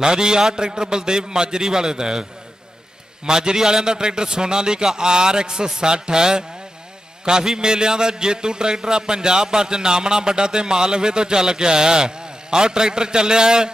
ਲਓ ਜੀ, ਆਹ ਟਰੈਕਟਰ ਬਲਦੇਵ ਮਾਜਰੀ ਵਾਲੇ ਦਾ ਹੈ। ਮਾਜਰੀ ਵਾਲਿਆਂ ਦਾ ਟਰੈਕਟਰ ਸੋਨਾਲੀਕਾ RX 60 ਹੈ। ਕਾਫੀ ਮੇਲਿਆਂ ਦਾ ਜੇਤੂ ਟਰੈਕਟਰ ਆ, ਪੰਜਾਬ ਭਰ ਚ ਨਾਮਣਾ ਵੱਡਾ ਤੇ ਮਾਲਵੇ ਤੋਂ ਚੱਲ ਕੇ ਆਇਆ ਆਹ ਟਰੈਕਟਰ ਚੱਲਿਆ ਹੈ।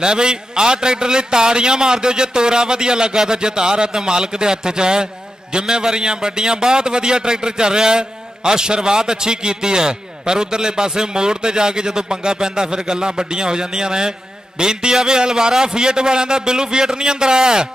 ਲੈ ਬਈ, ਆਹ ਟਰੈਕਟਰ ਲਈ ਤਾੜੀਆਂ ਮਾਰ ਦਿਓ ਜੇ ਤੋਰਾ ਵਧੀਆ ਲੱਗਾ ਤਾਂ ਜਿਤਾਰ ਤੇ ਮਾਲਕ ਦੇ ਹੱਥ 'ਚ ਹੈ। ਜ਼ਿੰਮੇਵਾਰੀਆਂ ਵੱਡੀਆਂ, ਬਹੁਤ ਵਧੀਆ ਟਰੈਕਟਰ ਚੱਲ ਰਿਹਾ ਹੈ। ਆਹ ਸ਼ੁਰੂਆਤ ਅੱਛੀ ਕੀਤੀ ਹੈ। ਪਰ ਉਧਰਲੇ ਪਾਸੇ ਮੋੜ ਤੇ ਜਾ ਕੇ ਜਦੋਂ ਪੰਗਾ ਪੈਂਦਾ, ਫਿਰ ਗੱਲਾਂ ਵੱਡੀਆਂ ਹੋ ਜਾਂਦੀਆਂ ਨੇ। ਬੇਨਤੀ ਆ ਵੀ ਹਲਵਾਰਾ ਫੀਟ ਵਾਲਿਆਂ ਦਾ ਬਿੱਲੂ ਫੀਟ ਨਹੀਂ ਅੰਦਰ ਆਇਆ।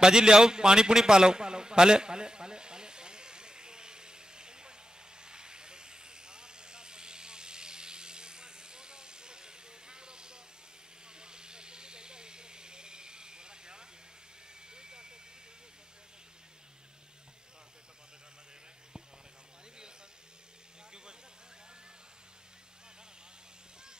ਭਾਜੀ ਲਿਆਓ, ਪਾਣੀ ਪੂਣੀ ਪਾ ਲਓ। ਹਲੇ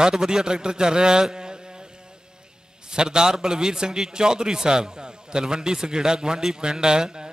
ਬਹੁਤ ਵਧੀਆ ਟਰੈਕਟਰ ਚੱਲ ਰਿਹਾ ਹੈ। ਸਰਦਾਰ ਬਲਵੀਰ ਸਿੰਘ ਜੀ ਚੌਧਰੀ ਸਾਹਿਬ ਤਲਵੰਡੀ ਸੰਘੇੜਾ ਗਵਾਂਢੀ ਪਿੰਡ ਹੈ।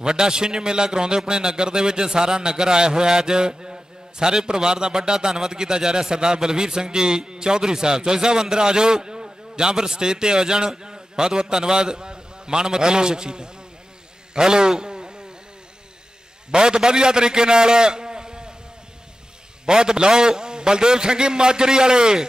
ਵੱਡਾ ਛਿੰਝ ਮੇਲਾ ਕਰਾਉਂਦੇ ਆਪਣੇ ਨਗਰ ਦੇ ਵਿੱਚ ਸਾਰਾ ਨਗਰ ਆਇਆ ਹੋਇਆ ਅੱਜ। ਸਾਰੇ ਪਰਿਵਾਰ ਦਾ ਵੱਡਾ ਧੰਨਵਾਦ ਕੀਤਾ ਜਾ ਰਿਹਾ ਸਰਦਾਰ ਬਲਵੀਰ ਸਿੰਘ ਜੀ ਚੌਧਰੀ ਸਾਹਿਬ। ਚੌਧਰੀ ਸਾਹਿਬ ਅੰਦਰ ਆ ਜਾਓ ਜਾਂ ਫਿਰ ਸਟੇਜ ਤੇ ਆ ਜਾਣ। ਬਹੁਤ ਬਹੁਤ ਧੰਨਵਾਦ। ਮਾਨਮਤੀ। ਸ਼ਖਸੀਅਤ ਹੈਲੋ ਬਹੁਤ ਵਧੀਆ ਤਰੀਕੇ ਨਾਲ ਬਹੁਤ ਲਓ ਬਲਦੇਵ ਸਿੰਘ ਮਾਜਰੀ ਵਾਲੇ।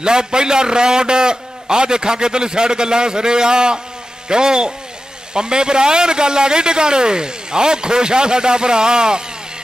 ਲਓ ਪਹਿਲਾ ਰਾਉਂਡ ਆ ਦੇਖਾਂਗੇ ਇਧਰਲੀ ਸਾਈਡ ਗੱਲਾਂ ਸਰੇ ਆ। ਕਿਉਂ? ਪੰਮੇ ਭਰਾ ਗੱਲ ਆ ਗਈ ਟਿਕਾਣੇ। ਆਓ ਖੁਸ਼ਾ ਸਾਡਾ ਭਰਾ।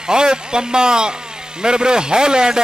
ਆਓ ਪੰਮਾ ਮੇਰੇ ਵੀਰੋ ਹੌਲੈਂਡ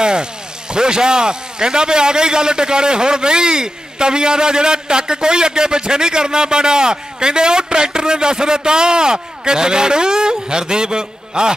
ਖੁਸ਼ਾ ਕਹਿੰਦਾ ਵੀ ਆ ਗਈ ਗੱਲ ਟਿਕਾਣੇ ਹੁਣ ਨਹੀਂ। ਤਵੀਆਂ ਦਾ ਜਿਹੜਾ ਟੱਕ ਕੋਈ ਅੱਗੇ ਪਿੱਛੇ ਨਹੀਂ ਕਰਨਾ ਪੈਣਾ। ਕਹਿੰਦੇ ਉਹ ਟਰੈਕਟਰ ਨੇ ਦੱਸ ਦਿੱਤਾ ਕਿ ਟਿਕਾਣੂ। ਹਰਦੀਪ। ਆਹ।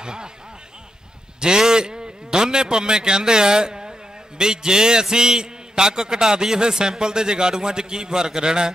ਜੇ ਦੋਨੇ ਪੰਮੇ ਕਹਿੰਦੇ ਆ ਵੀ ਜੇ ਅਸੀਂ ਟੱਕ ਘਟਾ ਦਈਏ ਫਿਰ ਸਿੰਪਲ ਤੇ ਜਗਾੜੂਆਂ 'ਚ ਕੀ ਫ਼ਰਕ ਰਹਿਣਾ?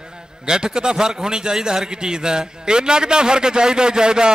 ਗੱਠਕ ਤਾਂ ਫ਼ਰਕ ਹੋਣੀ ਚਾਹੀਦਾ ਹਰ ਇੱਕ ਚੀਜ਼ ਦਾ। ਇੰਨਾ ਕੁ ਦਾ ਫ਼ਰਕ ਚਾਹੀਦਾ ਚਾਹੀਦਾ।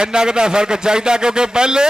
ਇੰਨਾ ਕੁ ਦਾ ਫ਼ਰਕ ਚਾਹੀਦਾ ਕਿਉਂਕਿ ਪਹਿਲੇ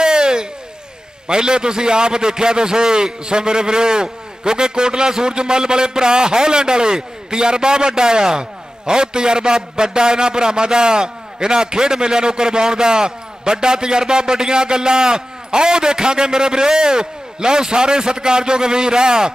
ਪਹਿਲੇ ਤੁਸੀਂ ਆਪ ਦੇਖਿਆ ਤੁਸੀਂ ਸੋ ਵੀਰੋ, ਕਿਉਂਕਿ ਕੋਟਲਾ ਸੂਰਜਮਲ ਵਾਲੇ ਭਰਾ ਹੌਲੈਂਡ ਵਾਲੇ, ਤਜਰਬਾ ਵੱਡਾ ਆ। ਉਹ ਤਜਰਬਾ ਵੱਡਾ ਇਹਨਾਂ ਭਰਾਵਾਂ ਦਾ, ਇਹਨਾਂ ਖੇਡ ਮੇਲਿਆਂ ਨੂੰ ਕਰਵਾਉਣ ਦਾ ਵੱਡਾ ਤਜਰਬਾ, ਵੱਡੀਆਂ ਗੱਲਾਂ ਆਓ ਦੇਖਾਂਗੇ ਮੇਰੇ ਵੀਰੋ। ਲਓ ਸਾਰੇ ਸਤਿਕਾਰਯੋਗ ਵੀਰ ਆ।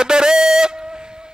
ਉਧਰ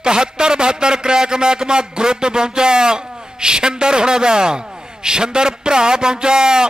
71 72 ਕ੍ਰੈਕ ਮਹਿਕਮਾ ਗਰੁੱਪ ਪਹੁੰਚਾ। ਸ਼ਿੰਦਰ ਹੁਣਾਂ ਦਾ। ਸ਼ਿੰਦਰ ਭਰਾ ਪਹੁੰਚਾ।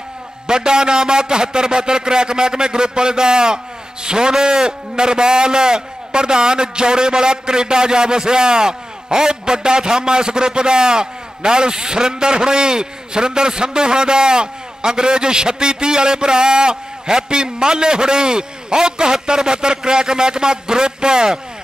ਵੱਡਾ ਨਾਮ ਆ 71 72 ਕ੍ਰੈਕ ਮਹਿਕਮੇ ਗਰੁੱਪ ਵਾਲੇ ਦਾ। ਸੋਨੂ ਨਰਵਾਲ, ਪ੍ਰਧਾਨ ਜੋੜੇ ਵਾਲਾ ਕੈਨੇਡਾ ਜਾ ਵਸਿਆ। ਉਹ ਵੱਡਾ ਥਾਮਾ ਇਸ ਗਰੁੱਪ ਦਾ। ਨਾਲ ਸੁਰਿੰਦਰ ਹੁਣੀ, ਸੁਰਿੰਦਰ ਸੰਧੂ ਹੁਣਾਂ ਦਾ। ਅੰਗਰੇਜ਼ 36 30 ਵਾਲੇ ਭਰਾ। ਹੈਪੀ ਮਾਲੇ ਹੁੜੀ, ਉਹ 71 72 ਕ੍ਰੈਕ ਮਹਿਕਮਾ ਗਰੁੱਪ।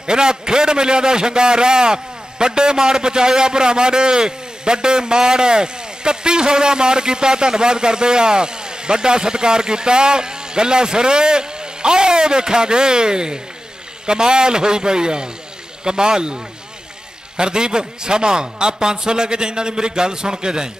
ਇਹਨਾਂ ਖੇਡ ਮੇਲਿਆਂ ਦਾ ਸ਼ਿੰਗਾਰਾ, ਵੱਡੇ ਮਾਣ ਪਹੁੰਚਾਏ ਆ ਭਰਾਵਾਂ ਨੇ। ਵੱਡੇ ਮਾਣ 3100 ਦਾ ਮਾਣ ਕੀਤਾ, ਧੰਨਵਾਦ ਕਰਦੇ ਆ। ਵੱਡਾ ਸਤਿਕਾਰ ਕੀਤਾ, ਗੱਲਾਂ ਸਿਰੇ, ਆਓ ਦੇਖਾਂਗੇ ਕਮਾਲ ਹੋਈ ਪਈ ਆ, ਕਮਾਲ। ਹਰਦੀਪ, ਸਮਾਂ। ਆ 500 ਲੈ ਕੇ ਜਾਈ, ਨਾਲ ਮੇਰੀ ਗੱਲ ਸੁਣ ਕੇ ਜਾਈ।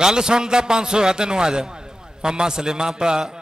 ਗੱਲ ਸੁਣ ਦਾ 500 ਆ, ਤੈਨੂੰ ਆ ਜਾ। ਮੰਮਾ ਸਲੇਮਾ ਭਰਾ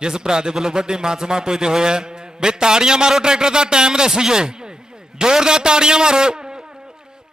ਜਿਸ ਭਰਾ ਦੇ ਵੱਲੋਂ ਵੱਡੀ ਮਾਤਮਾ ਪੁੱਜਦੇ ਹੋਏ ਆ ਵੀ ਤਾੜੀਆਂ ਮਾਰੋ, ਟਰੈਕਟਰ ਦਾ ਟਾਈਮ ਦੱਸੀਏ। ਜ਼ੋਰਦਾਰ ਤਾੜੀਆਂ ਮਾਰੋ।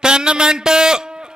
3 ਮਿੰਟ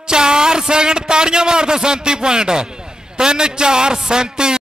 4 ਸੈਕਿੰਡ ਤਾੜੀਆਂ ਮਾਰ ਦੋ 37 ਪੁਆਇੰਟ 3 4 37